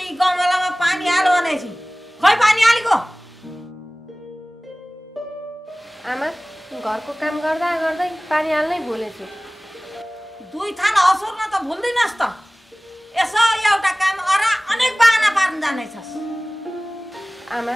यी गमलामा पानी हाल भनेको छु खै पानी हालेको आमा घरको काम गर्दा गर्दै पानी हाल्नै भुलेछु दुई थान असुर न त भुल्दिनस् त यसो एउटा काम अरा अनेक बाहना पार्न जानेछस् आमा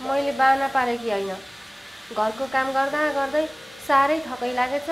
मैले बाना पारेकी होइन घरको काम गर्दा गर्दै साह्रै थकै लागेछ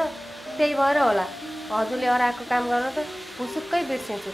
त्यही भएर होला हजुरले अराएको काम गर्न त भुसुक्कै बिर्सेछु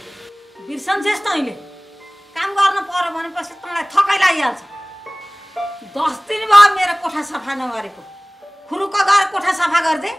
बिर्सन्छस् तैँले काम गर्नु पर्यो भनेपछि तँलाई थकै लागिहाल्छ। दस दिन भयो मेरो कोठा सफा नगरेको। खुरुक्क गएर कोठा सफा गरिदे।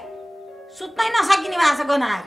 सुत्नै नसकिने भएको छ गनाएर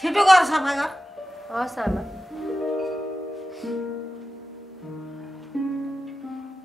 छिटो गर सफा गर। हस् आमा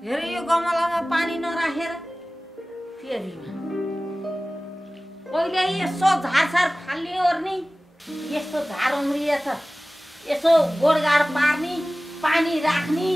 हेर यो गमलामा पानी नराखेर। फेरिमा पहिले यसो झारसार फाल्ने ओर्ने यस्तो झार उम्रिएछ यसो गोडगाड पार्ने। पानी राख्ने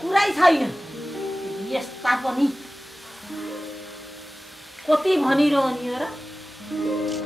कुरै छैन। यस्ता पनि। कति भनिरहने हो र?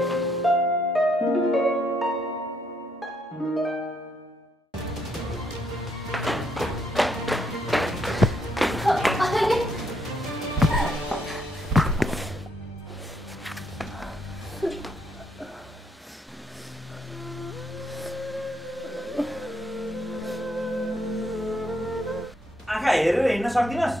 आँखा हेरेर हिँड्न सक्दिनस्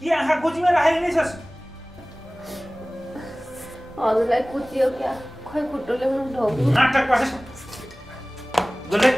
कि आँखा कोचीमा राखेर हिँड्नेछस् हजुरलाई कुचियो क्या खै खुट्टो ल्याउनु ढोग्नु नाटक जसले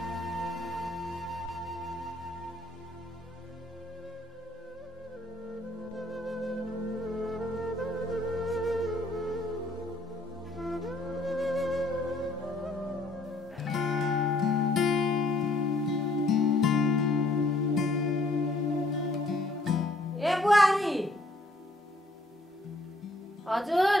हजुर।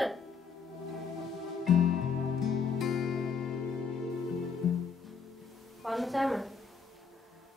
भन्नुहोस् आमा।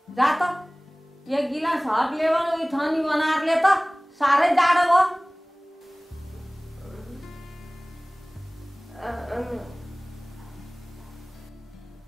जा त। एक गिलास हट लेवन उयो थनी बनाएर ले त। साह्रै जाडो भयो।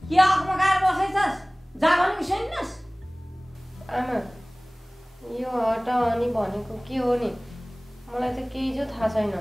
के अकमकाएर बसेछस्? जा भने सुन्नुहोस् आमा यो हट अनि भनेको के हो नि? मलाई त केही जो थाहा छैन।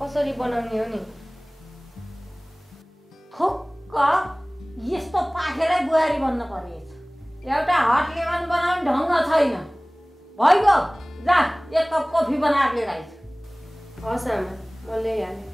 कसरी बनाउने हो नि? थुक्क यस्तो पाखेरै बुहारी बन्न परेछ एउटा हट लेमन बनाउने ढङ्ग छैन। भइगयो जा एक कप कफी बनाएर लिएर आइज हस् आमा म ल्याइहालेँ।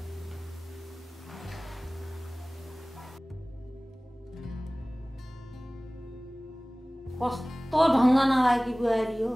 कस्तो ढङ्ग नभएकी बुहारी हो।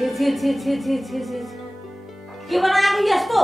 छि छि छि छि छि छि छि छि। के बनाएको यस्तो?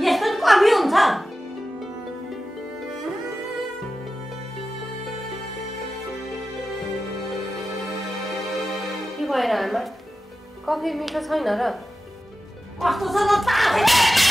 यस्तो कफी हुन्छ। के भएर आमा? कफी मिठो छैन र। कस्तो छ त?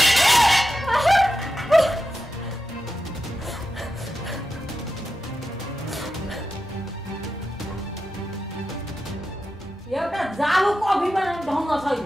कफी बनाउने ढङ्ग छैन।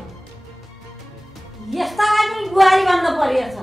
यस्तालाई पनि बुहारी भन्न परेछ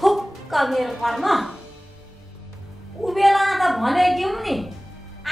फुक्क मेरो कर्म ऊ बेलामा त भनेको नि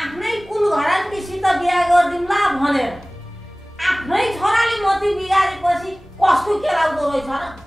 आफ्नै कुल घरानीसित बिहा गरिदिउँला भनेर। आफ्नै छोराले मती बिगारेपछि कस्तो केलाउँदो रहेछ र?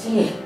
思念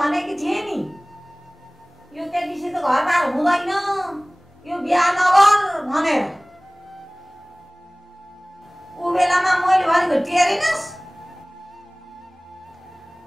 भनेकी थिएँ नि? यो केटीसित घरबार हुँदैन। यो बिहा नगर भनेर। ऊ बेलामा मैले भनेको टेरेनस्?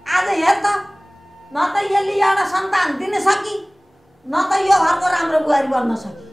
आज हेर त न त यसले एउटा सन्तान दिन सकि न त यो घरको राम्रो बुहारी बन्न सकि।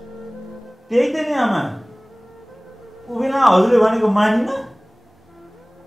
त्यही त नि आमा। बेला हजुरले भनेको मानिन।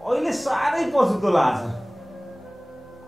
अहिले साह्रै पछुतो लाग्छ।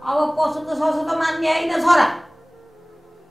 अब पशु त ससु त मान्ने होइन छोरा।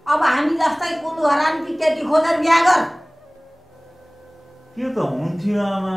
अब हामी जस्तै कुल घरानी केटी खोजेर बिहा गर। त्यो त हुन्थ्यो आमा।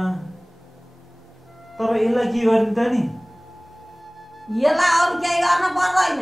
तर यसलाई के गर्ने त नि? यसलाई अरू केही गर्न पर्दैन।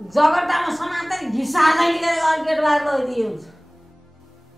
जगटामा समातेर घिसा लिएर अरू गेट बाहिर लैदिए हुन्छ।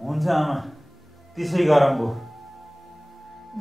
हुन्छ आमा। त्यसै गरौँ भयो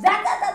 जा जा जा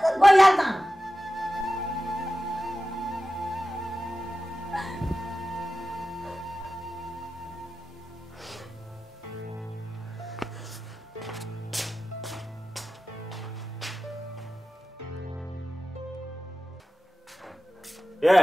ए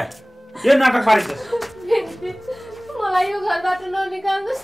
के नाटक पारिछस् मलाई यो घरबाट ननिकाल्नुहोस्।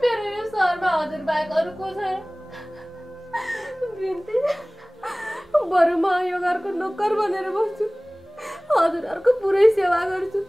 मेरो यो सहरमा हजुर बाहेक अरू को छैन बिन्ती बरु म यो घरको नोकर बनेर बस्छु। हजुरहरूको पुरै सेवा गर्छु।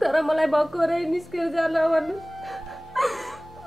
तर मलाई भक्करै निस्केर जान भन्नु।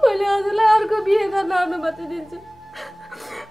मैले हजुरलाई अर्को बिहे गर्न अनुमति दिन्छु।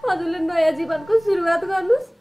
हजुरले नयाँ जीवनको सुरुवात गर्नुहोस्।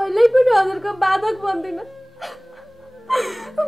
कहिल्यै पनि हजुरको बाधक बन्दिनँ।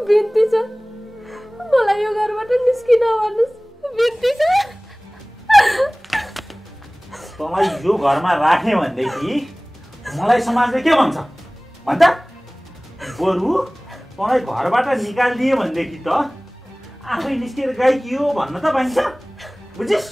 बिन्ती छ। मलाई यो घरबाट निस्किन भन्नुहोस्। बिन्ती छ। तँलाई यो घरमा राखेँ भनेदेखि मलाई समाजले के भन्छ? भन्छ बरु तँलाई घरबाट निकालिदिए भनेदेखि त आफै निस्केर गाई हो भन्न त पाइन्छ। बुझिस्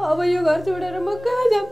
अब यो घर छोडेर म कहाँ जाऊँ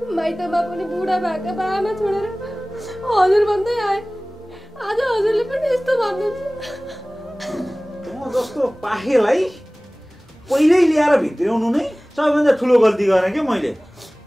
माइतमा पनि बुढा भएका बाआमा छोडेर हजुर भन्दै आएँ आज हजुरले पनि यस्तो भन्नुहुन्छ म जस्तो पाखेलाई पहिल्यै ल्याएर भित्र्याउनु नै सबैभन्दा ठुलो गल्ती गरेँ क्या मैले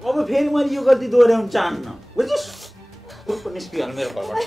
अब फेरि मैले यो गल्ती दोहोऱ्याउनु चाहन्न बुझिस् खुब निस्किहाल मेरो घरबाट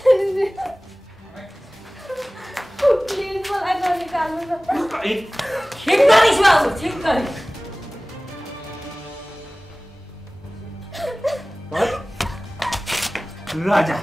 राजा।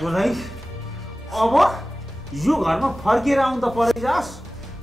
बोलाइ अब यो घरमा फर्केर आउनु त परै जास्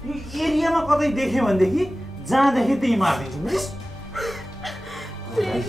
यो एरियामा कतै देखेँ भनेदेखि जहाँ देखेँ त्यही मारिदिन्छु बुझिस्? प्लिज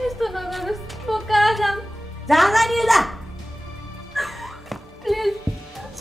यस्तो नगर्नुहोस् म कहाँ जाऊँ? जाँदा नि जा। प्लिज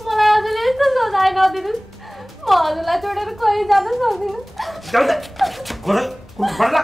मलाई नदिनुहोस्। म हजुरलाई छोडेर कहीँ जान सक्दिनँ। बढ्ला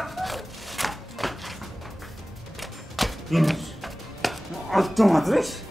¿Alto ¿Automatriz?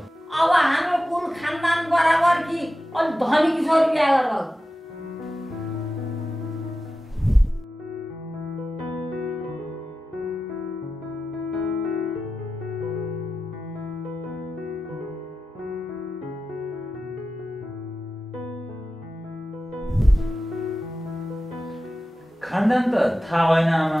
खानदान त थाहा भएन आमा।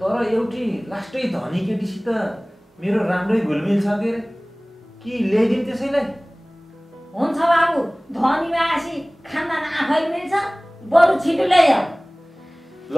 तर एउटी लास्टै धनी केटीसित मेरो राम्रै घुलमिल छ के अरे कि ल्याइदिउँ त्यसैलाई? हुन्छ बाबु धनी भएपछि खानदान आफै मिल्छ बरु छिटो ल्याइहाल। ल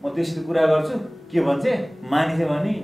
म त्यस्तो कुरा गर्छु। के भन्छ मानिस भने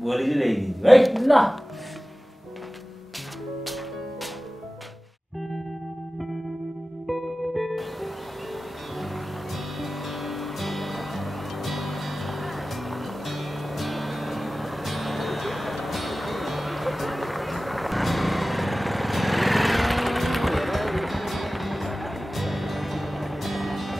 भोलि चाहिँ ल्याइदिन्छु है? ल।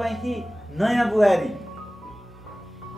तपाईँकी नयाँ बुहारी?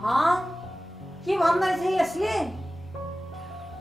हँ? के भन्दैछ यसले?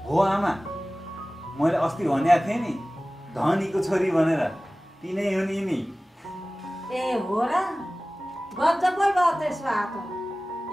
हो आमा मैले अस्ति भनेको थिएँ नि धनीको छोरी भनेर। तिनै हो नि यिनी। ए हो र? गजबै भयो त्यसो भए त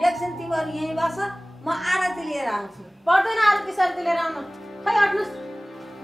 एकछिन तिमीहरू यहीँ बस म आरती लिएर आउँछु। पर्दैन अरू पिसारती लिएर आउनु खै हट्नुहोस्।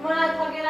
मलाई थकेर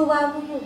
हो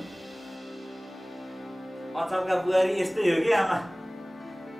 अचलका बुहारी यस्तै हो कि आमा?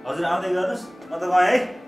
हजुर आउँदै गर्नुहोस्। म त गएँ है।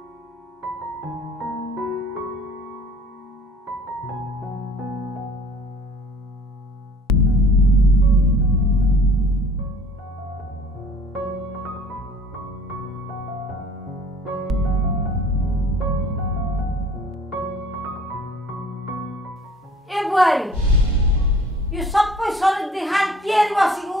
हेरी बसेको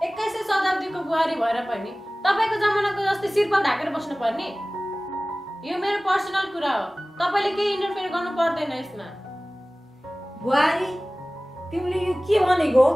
एक्काइसौँ शताब्दीको बुहारी भएर पनि तपाईँको जमानाको जस्तै शिरपाउ ढाकेर बस्नु पर्ने यो मेरो पर्सनल कुरा हो। तपाईँले केही इन्टरफेयर गर्नु पर्दैन यसमा। बुहारी तिमीले यो के भनेको?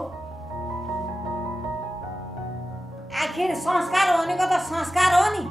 आखिर संस्कार भनेको त संस्कार हो नि।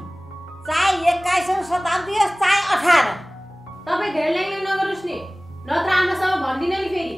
चाहे एक्काइसौँ शताब्दी होस् चाहे अठार। तपाईँ धेरै ल्याङ नगर्नुहोस् नि। नत्र आमासँग भन्दिनँ नि फेरि।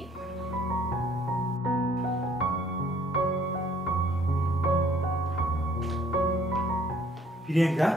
प्रियङ्का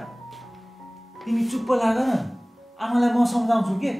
तिमी चुप्प लाग न। आमालाई म सम्झाउँछु के?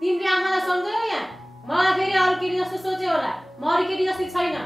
तिमीले आमालाई सम्झायो यहाँ मलाई फेरि अरू केटी जस्तो सोच्यो होला। म अरू केटी जस्तै छैन।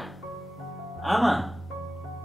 आमा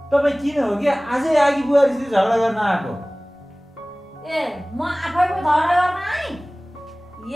तपाईँ किन हो कि? आजै आगी बुहारीसित झगडा गर्न आएको। ए म आफै पो झगडा गर्न आएँ?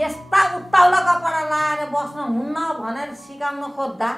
यस्ता उत्ताउला कपडा लगाएर बस्न हुन्न भनेर सिकाउन खोज्दा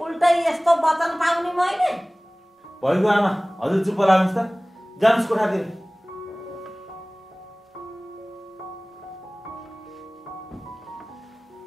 उल्टै यस्तो वचन पाउने मैले? भएको आमा। हजुर चुप्प लाग्नुहोस् त। जानुहोस् कोठातिर।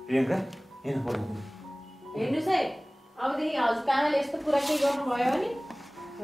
प्रियङ्का हेर्नु पर्नु हेर्नुहोस् है अबदेखि हजुरको आमाले यस्तो कुरा केही गर्नुभयो भने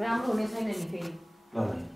राम्रो हुने छैन नि फेरि। ल।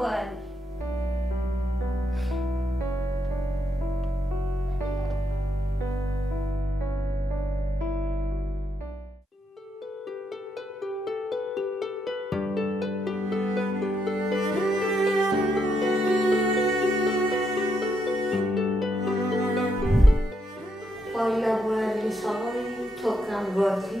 गर्थे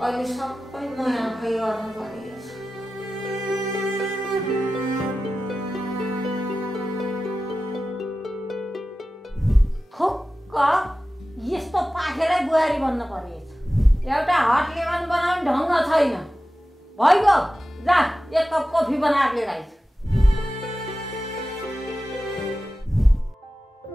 अहिले सबै म आफै गर्नु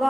के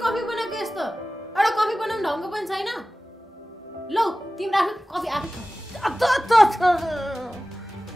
कफी बनाएको यस्तो? एउटा कफी बनाउने ढङ्ग पनि छैन। लौ तिम्रो आफै कफी आफै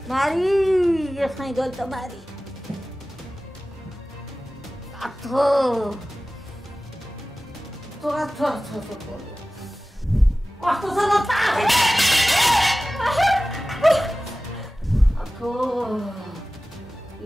मारी यसमै गल त मारी। अथो। थोडा कस्तो छ ल ताते अथो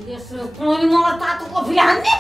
यसो कुनै मलाई तातो कफी हान्ने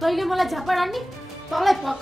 तैँले मलाई झापड हान्ने तँलाई पक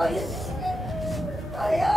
अयो अयो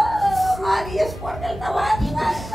मारी यस पटेल त मारी मारी मारी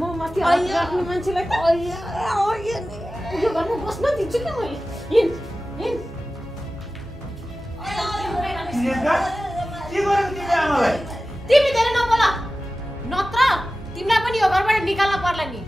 म माथि राख्ने मान्छेलाई त। उयो घरमा बस्न दिन्छु क्या मैले। हिँड हिँड। तिमी धेरै नबोल। नत्र तिमीलाई पनि यो घरबाट निकाल्न पर्ला नि।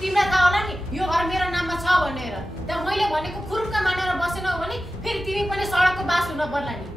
तिमीलाई थाहा होला नि यो घर मेरो नाममा छ भनेर। त्यहाँ मैले भनेको खुरुक्क मानेर बसेनौ भने फेरि तिमी पनि सडकको बास हुन पर्ला नि।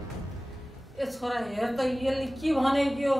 ए छोरा हेर त यसले के भनेको?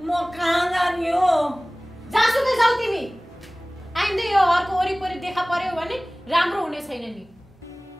म कहाँ जाने हो? जहाँसुकै जाऊ तिमी। आइन्दै यो घरको वरिपरि देखा पर्यो भने राम्रो हुने छैन नि।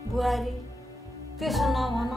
बुहारी त्यसो नभन न।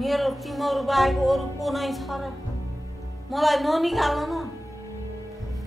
मेरो तिमीहरू बाहेक अरू को नै छ र। मलाई ननिकाल न।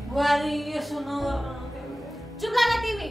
बुहारी यसो नगर न। चुप लाग तिमी।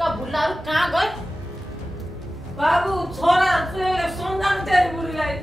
क भुल्लाहरू कहाँ गयो बाबु छोरा सम्झाउनु तेरो बुढीलाई।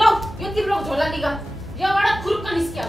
लौ यो तिम्रो झोला निग योबाट खुरुक्क निस्कियो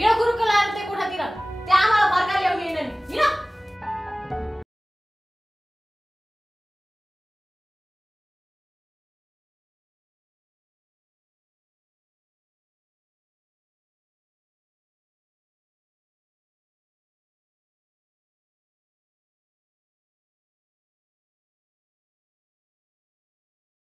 हिँड गुरुको लाएर त्यो कोठातिर त्यहाँ आमालाई फर्का ल्याउने होइन नि हिँड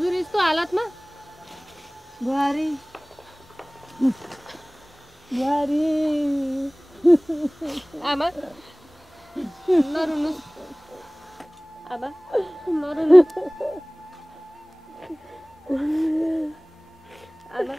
हजुर यस्तो हालतमा? बुहारी। बुहारी। आमा नरुनुहोस्। आमा नरुनुहोस्। आमा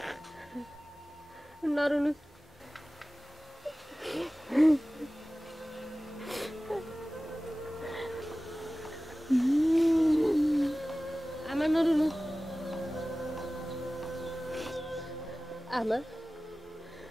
नरुनुहोस्।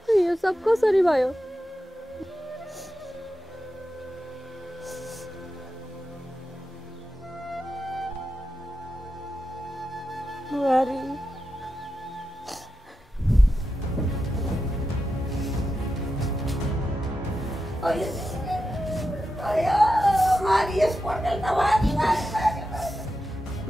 यो सब कसरी भयो? बुहारी।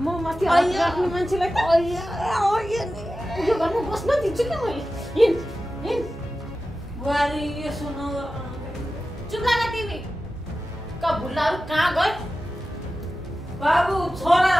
म माथि हात राख्ने मान्छेलाई यो घरमा बस्न दिन्छु क्या मैले? बुहारी चुप लाग तिमी का भुल्लाहरू कहाँ गए? बाबु छोरा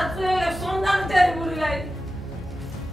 सम्झाउनु तेरो बुढीलाई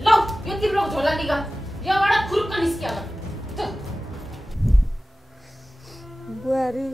लौ यो तिम्रो झोला लिग। योबाट खुर्क निस्क्या ल बुहारी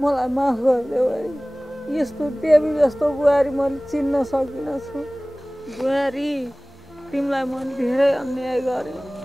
मलाई माफ गरिदेऊ है यस्तो देवी जस्तो बुहारी मैले चिन्न सकिनँ छु। बुहारी तिमीलाई मैले धेरै अन्याय गरेँ।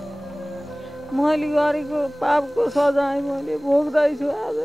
मैले गरेको पापको सजाय मैले भोग्दैछु आज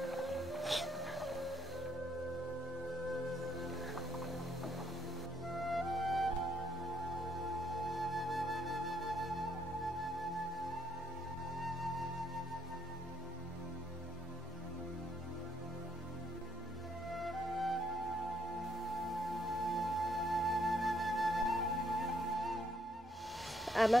आमा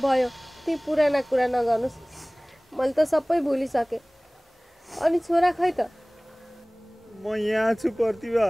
भयो ती पुराना कुरा नगर्नुहोस्। मैले त सबै भुलिसकेँ। अनि छोरा खै त? म यहाँ छु प्रतिभा।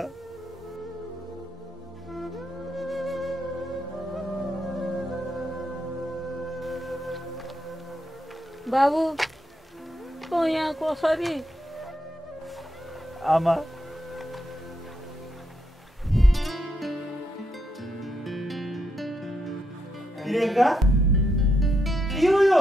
बाबु तँ यहाँ कसरी? आमा। हो यो।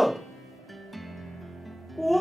ओ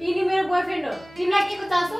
यिनी मेरो बोयफ्रेन्ड हो। तिमीलाई के को चासो?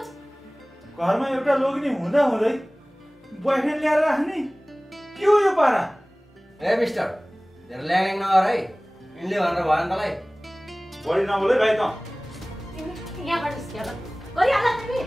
घरमा एउटा लोग्ने हुँदा हुँदै बोयफ्रेन्ड ल्याएर राख्ने। के हो यो पारा? ए मिस्टर धेरै ल्याङ नगर है। यिनले भनेर भयो नि तँलाई। बढी नबोले भाइ त। यहाँबाट गरिहाल तिमी।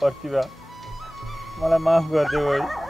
प्रतिभा मलाई माफ गरिदेऊ है।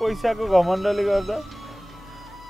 पैसाको घमण्डले गर्दा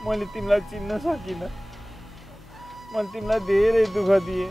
मैले तिमीलाई चिन्न सकिनँ। मैले तिमीलाई धेरै दुःख दिएँ।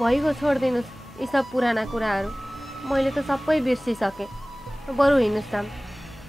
भइगयो छोडिदिनुहोस् यी सब पुराना कुराहरू। मैले त सबै बिर्सिसकेँ। बरु हिँड्नुहोस् त।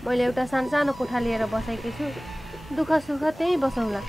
मैले एउटा सानसानो कोठा लिएर बसेकी छु। दुःख सुख त्यहीँ बसौँला।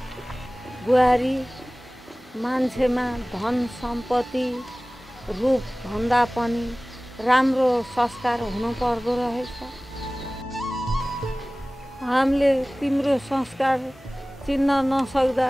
बुहारी मान्छेमा धन सम्पत्ति रूप भन्दा पनि राम्रो संस्कार हुनुपर्दो रहेछ। हामीले तिम्रो संस्कार चिन्न नसक्दा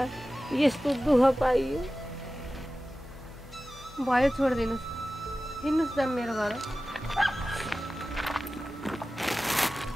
यस्तो दुःख पाइयो। भयो छोडिदिनुहोस्। हिँड्नुहोस् त मेरो घर।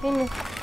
हिँड्नुहोस्।